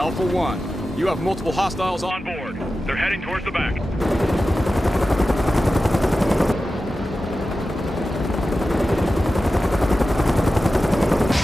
Alpha 1, you have multiple hostiles on board. They're heading towards the back.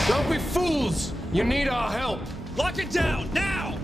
Don't be fools! You need our help! Lock it down, now!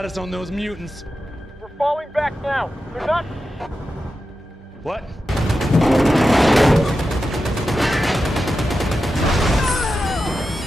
Status on those mutants? We're falling back now. They're not. What?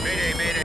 Mayday, mayday.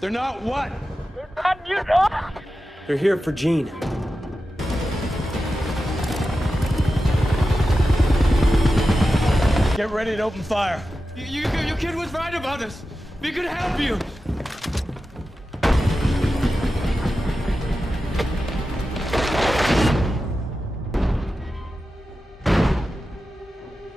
They're not what? They're not mute. Ah! They're here for Jean. Get ready to open fire. You, you, your kid was right about us. We could help you.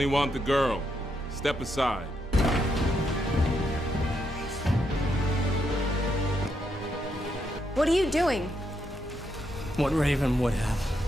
Only want the girl. Step aside. What are you doing? What Raven would have.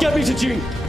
Get me to Jean!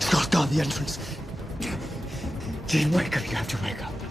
Scott, guard the entrance. Jean, wake up. You have to. Wake up.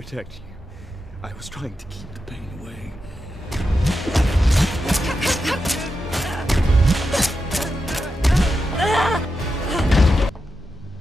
Protect you. I was trying to keep the pain away.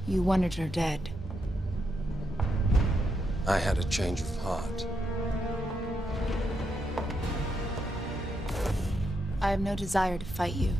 You wanted her dead. I had a change of heart. I have no desire to fight you.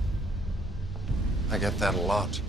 I get that a lot.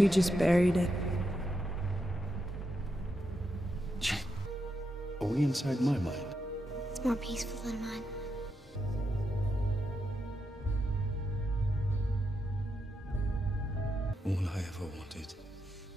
You just buried it. Are we inside my mind. It's more peaceful than mine. All I ever wanted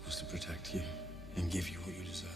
was to protect you and give you what you deserved.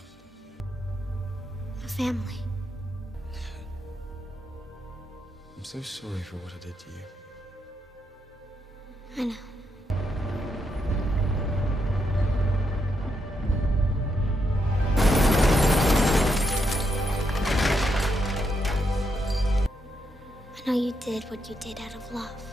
A family. I'm so sorry for what I did to you. I know. Know you did what you did out of love.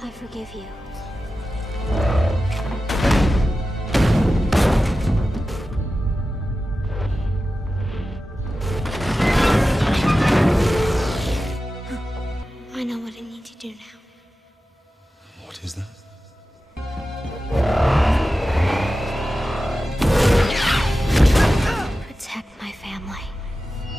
I forgive you.